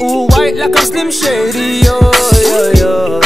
Ooh, white like a slim shady, yo, yo, yo.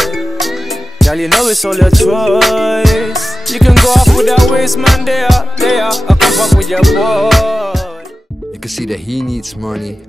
Girl, you know it's all your choice. You can go off with that waist, man, there, there. I come fuck with your boy. You can see that he needs money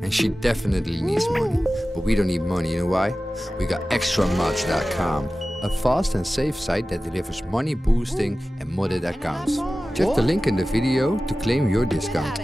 and she definitely needs money. But we don't need money, you know why? We got extramodz.com, a fast and safe site that delivers money boosting and modded accounts. Check the link in the video to claim your discount.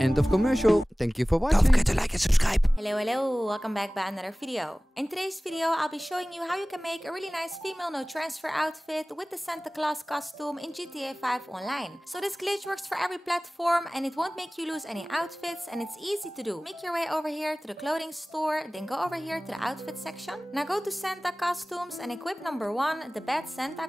End of commercial. Thank you for watching. Don't forget to like and subscribe. Hello, hello, welcome back by another video. In today's video, I'll be showing you how you can make a really nice female no transfer outfit with the Santa Claus costume in GTA 5 online. So this glitch works for every platform and it won't make you lose any outfits and it's easy to do. Make your way over here to the clothing store, then go over here to the outfit section. Now go to Santa costumes and equip number 1, the bad Santa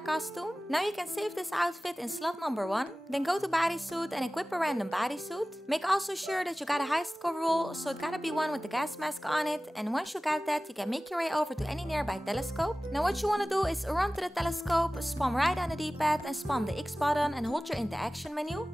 costume. Now you can save this outfit in slot number 1. Then go to bodysuit and equip a random bodysuit. Make also sure that you got a high score coverall, so it gotta be one with the gas mask on it. And once you got that, you can make your way over to any nearby telescope. Now what you wanna do is run to the telescope, spam right on the D-pad and spam the X button and hold your interaction menu.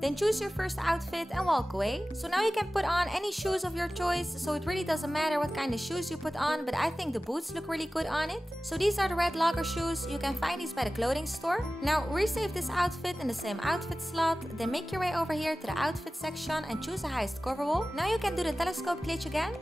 Then choose your first outfit and walk away. So now you can put on any shoes of your choice, so it really doesn't matter what kind of shoes you put on, but I think the boots look really good on it. So these are the red logger shoes, you can find these by the clothing store. Now resave this outfit in the same outfit slot, then make your way over here to the outfit section and choose the highest coverall. Now you can do the telescope glitch again.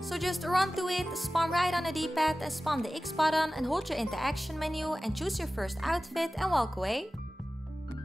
So just run to it, spawn right on the D-pad and spawn the X button and hold your interaction menu and choose your first outfit and walk away.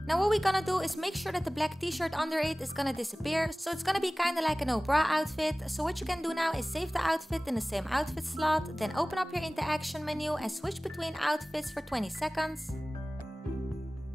Now what we're gonna do is make sure that the black t-shirt under it is gonna disappear. So it's gonna be kinda like a no bra outfit. So what you can do now is save the outfit in the same outfit slot. Then open up your interaction menu and switch between outfits for 20 seconds.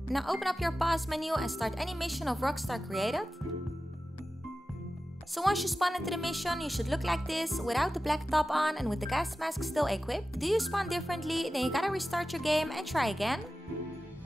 Now open up your pause menu and start any mission of Rockstar created. So once you spawn into the mission, you should look like this, without the black top on and with the gas mask still equipped. Do you spawn differently, then you gotta restart your game and try again.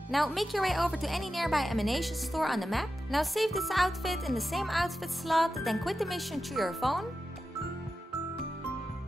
Now make your way over to any nearby ammunition store on the map. Now save this outfit in the same outfit slot, then quit the mission through your phone.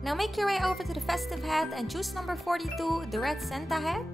Now make your way over to the festive hat and choose number 42, the red Santa hat.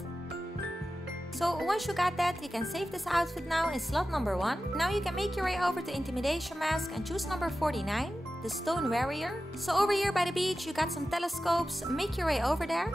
So once you got that, you can save this outfit now in slot number 1. Now you can make your way over to Intimidation Mask and choose number 49, the Stone Warrior. So over here by the beach, you got some telescopes, make your way over there.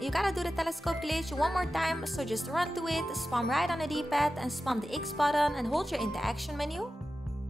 You gotta do the telescope glitch one more time, so just run to it, spam right on the D-pad and spam the X button and hold your interaction menu.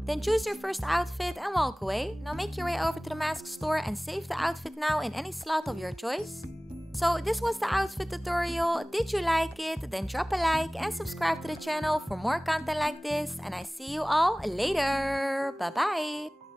Then choose your first outfit and walk away. Now make your way over to the mask store and save the outfit now in any slot of your choice. So this was the outfit tutorial. Did you like it? Then drop a like and subscribe to the channel for more content like this. And I see you all later. Bye bye.